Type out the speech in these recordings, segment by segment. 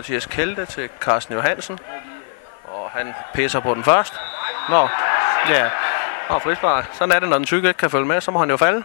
Mathias Kelde til Carsten Johansen. Og han pisser på den først. Nå, ja. Og frispark. Sådan er det, når den tykke ikke kan følge med, så må han jo falde.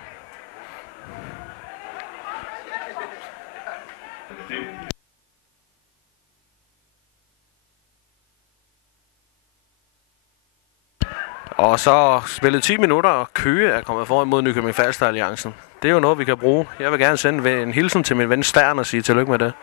Og så spillet 10 minutter, og Køge er kommet foran mod Nykøbing Falster Alliancen. Det er jo noget, vi kan bruge. Jeg vil gerne sende en hilsen til min ven Stern og sige tillykke med det.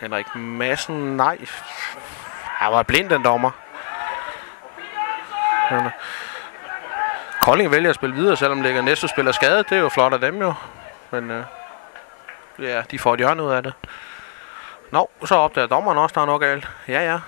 Henrik Madsen, nej. Han var blind, den dommer. Kolding vælger at spille videre, selvom ligger næste spiller skadet. Det er jo flot af dem jo. Men øh, ja, de får et hjørne ud af det. Nå, så opdager dommeren også, der er noget galt. Ja, ja.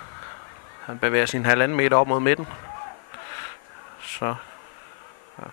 Han bevæger sin halvanden meter op mod midten. Så. Ja.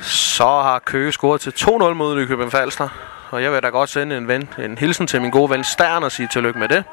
Så har Køge scoret til 2-0 mod Nykøbing Falster. Og jeg vil da godt sende en, ven, en hilsen til min gode ven Stern og sige tillykke med det.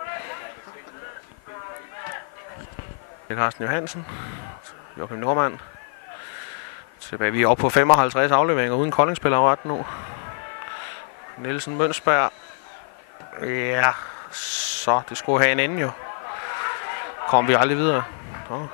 Det er Carsten Johansen. Joachim Normand. Tilbage. Vi er oppe på 55 afleveringer uden koldingspiller ret nu. Nielsen Mønsberg. Ja, så det skulle have en ende jo. Kom vi aldrig videre. Nå.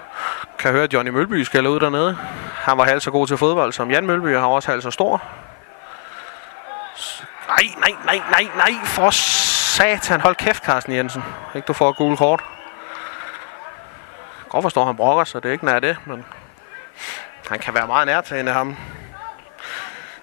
Kan høre, at Johnny Mølby skal ud dernede. Han var halvt så god til fodbold som Jan Mølby, og han var også halvt så stor. Nej, nej, nej, nej, nej, for satan. Hold kæft, Carsten Jensen. Ikke du får et gule kort. Godt forstår, han brokker sig. Det er ikke nær det, men han kan være meget nærtagende ham.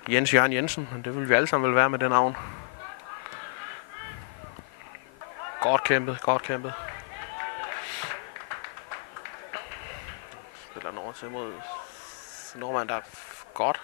Jens Jørgen Jensen, men det vil vi alle sammen vel være med det navn. Godt kæmpet, godt kæmpet. Spiller Norge til mod Normand, der er godt.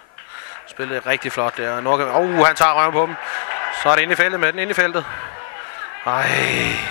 Spillet rigtig flot der. Norge, oh, han tager røven på dem. Så er det inde i feltet med den, inde i feltet. Ej,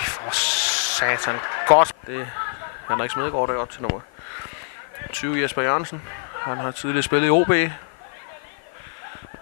for satan. Godt. Det er Henrik Smedegaard der op til nummer 20 Jesper Jørgensen. Han har tidligere spillet i OB.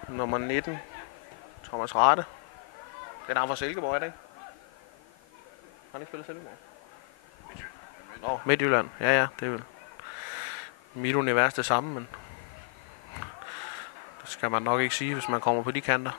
Nummer 19, Thomas Rate. Den er fra Silkeborg, er det ikke? Har han ikke spillet Silkeborg? Midtjylland. Nå, Midtjylland. Ja, ja, det er vel mit univers det samme, men det skal man nok ikke sige, hvis man kommer på de kanter.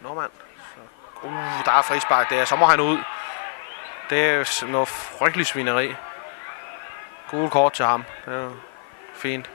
Normand. Så, uh, der er frispark der. Så må han ud. Det er noget frygteligt svineri. Gode kort til ham. Det er fint.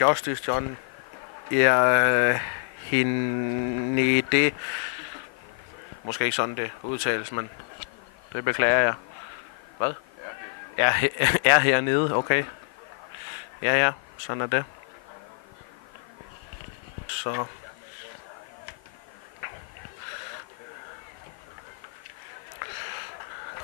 Justice John er øh, det måske ikke sådan det udtales, men det beklager jeg. Hvad? Er, er hernede, okay. Ja, ja, sådan er det. Så.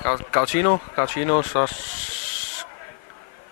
Gau- Gautino, Gautino, så...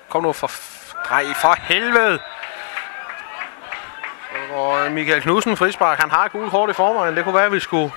Kom nu for... Drej for helvede! Og Michael Knudsen, frispark, han har et gult kort i forvejen. Det kunne være, at vi skulle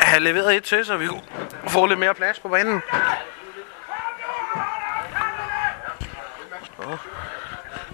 have leveret et til, så vi kunne få lidt mere plads på banen. Så.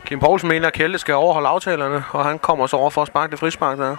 Kim Poulsen mener, at Kjelde skal overholde aftalerne, og han kommer så over for at sparke det frispark der.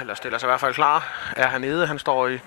Eller stiller sig i hvert fald klar. Er han nede? han står i,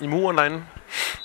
i muren derinde.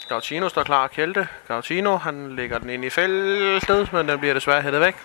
Gautino står klar, Kjelde. Gautino, han lægger den ind i feltet, men den bliver desværre hættet væk.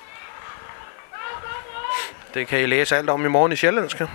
Det kan I læse alt om i morgen i Sjællandske.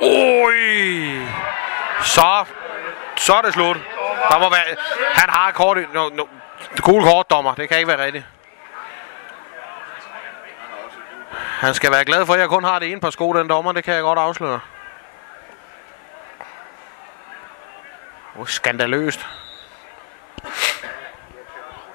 Ui! Så, så er det slut. Der må være, han har kort, no, no, gule kort, dommer. Det kan ikke være rigtigt. Han skal være glad for, at jeg kun har det ene par sko, den dommer. Det kan jeg godt afsløre. Oh, skandaløst.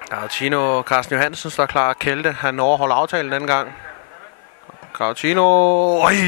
Gautino Carsten Johansen står klar. Kælte, han overholder aftalen den gang. Gautino... Øj! Det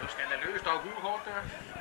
var skandaløst. Der var gule kort der.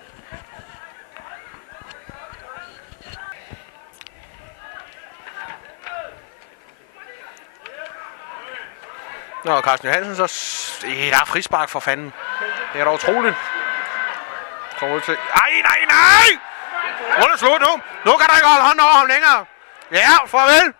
Nå, Carsten Johansen så... Ja, frispark for fanden. Det er da utroligt. Kommer ud til... Ej, nej, nej! Nu er det slut nu. Nu kan der ikke holde hånden over ham længere. Ja, farvel.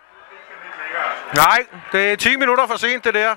Nej, det er 10 minutter for sent, det der.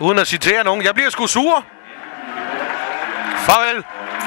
Uden at citere nogen. Jeg bliver sgu sur. Farvel.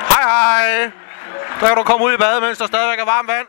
Hej, hej. Der kan du komme ud i badet, mens der stadigvæk er varmt vand.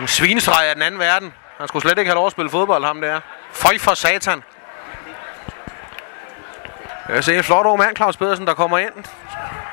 En svinestreg af den anden verden. Han skulle slet ikke have lov at spille fodbold, ham der. Føj for satan. Jeg ser en flot ung mand, Claus Pedersen, der kommer ind.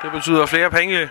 Det betyder flere penge i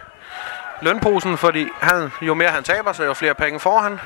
lønposen, fordi han, jo mere han taber, så jo flere penge får han.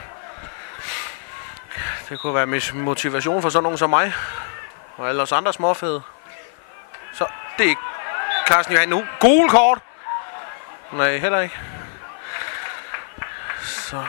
Det kunne være mis- motivation for sådan nogen som mig. Og alle os andre småfede. Så det er Carsten Johan nu. Gul kort. Nej, heller ikke. Så.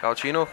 Gauchino.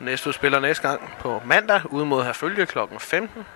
Næste spiller næste gang på mandag ude mod Herfølge kl. 15.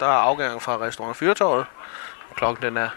Der er afgang fra restaurant Fyrtåret. Klokken den er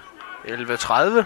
11.30.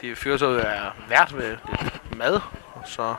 De Fyrtåret er vært ved lidt mad, så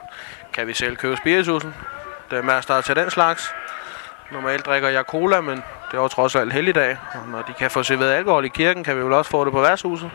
kan vi selv købe spiritusen. Det er masser der til den slags. Normalt drikker jeg cola, men det er jo trods alt helligdag. Og når de kan få serveret alkohol i kirken, kan vi vel også få det på værtshuset.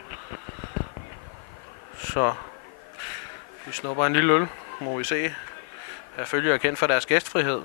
Så vi snupper en lille øl, må vi se. Jeg følger er kendt for deres gæstfrihed.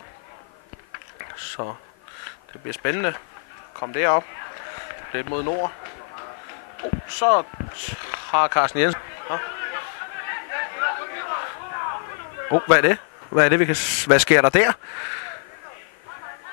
Så det bliver spændende. Kom derop. Lidt mod nord. Oh, så har Carsten Jensen. Ja. Oh, hvad er det? Hvad er det, vi kan... Hvad sker der der?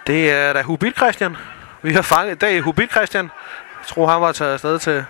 Det er da Hubit Christian. Vi har fanget... Det er Hubit Christian. Jeg tror, han var taget afsted til...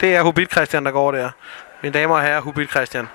Det er Hubit Christian, der går der. Mine damer og herrer, Hubit Christian.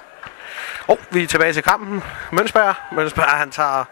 Og oh, vi er tilbage til kampen. Mønsberg. Mønsberg, han tager...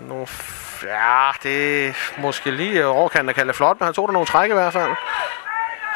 Nogle... Ja, det er måske lige øh, overkanten at kalde det flot, men han tog der nogle træk i hvert fald.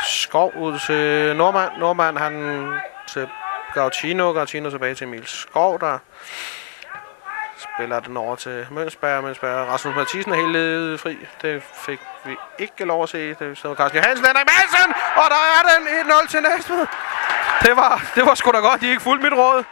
Skov ud til Nordmand. Nordmand, han til Gautino. Gautino tilbage til Emil Skov, der spiller den over til Mønsberg. Mønsberg. Rasmus Mathisen er helt ledet fri. Det fik vi ikke lov at se. Det stod Carsten Johansen, Henrik Madsen, og der er den 1-0 til Næstved. Det var, det var sgu da godt, de ikke fulgte mit råd.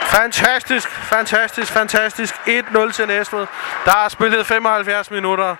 Fantastisk, fantastisk, fantastisk. 1-0 til Næstved. Der er spillet 75 minutter.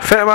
Fem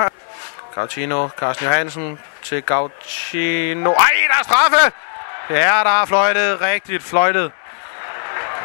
Gautino, Carsten Johansen til Gautino. Ej, der er straffe! Ja, der har fløjtet. Rigtigt fløjtet.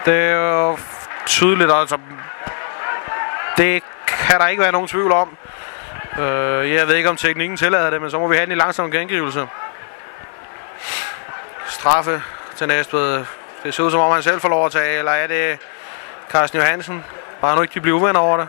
Det er jo tydeligt, altså. Det kan der ikke være nogen tvivl om. Øh, jeg ved ikke, om teknikken tillader det, men så må vi have den i langsom gengivelse. Straffe til Næstved. Det ser ud som om, han selv får lov at tage, eller er det Carsten Johansen? Bare nu ikke de bliver uvenner over det.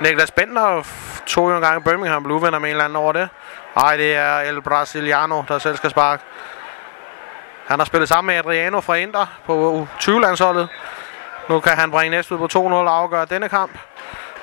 Niklas Bender tog jo en gang i Birmingham, blev uvenner med en eller anden over det. Nej, det er El Brasiliano, der selv skal sparke. Han har spillet sammen med Adriano fra Inter på U20-landsholdet. Nu kan han bringe Næstved på 2-0 og afgøre denne kamp.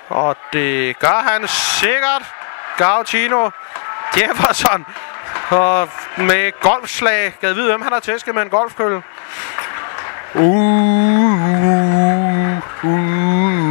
Og det gør han sikkert. Gauchino Jefferson. Og med golfslag. Gad vide, hvem han har tæsket med en golfkølle. Uh, uh, uh. uh.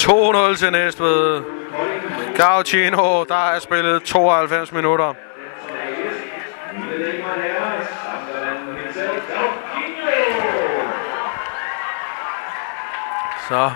2-0 til Næstved. Gauchino, der er spillet 92 minutter. Så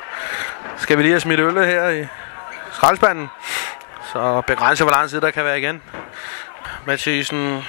skal vi lige have smidt øllet her i skraldespanden. Så begrænse, hvor lang tid der kan være igen. Mathisen.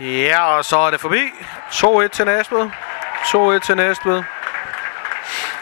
Ja, og så er det forbi. 2-1 til Næstved. 2-1 til Næstved.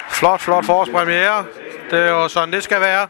Flot, flot forårspremiere. Det er jo sådan, det skal være.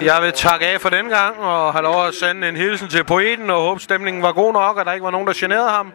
Jeg vil takke af for den gang, og have lov at sende en hilsen til poeten, og håbe stemningen var god nok, og der ikke var nogen, der generede ham.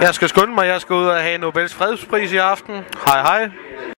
Jeg skal skynde mig, jeg skal ud og have Nobels fredspris i aften. Hej hej.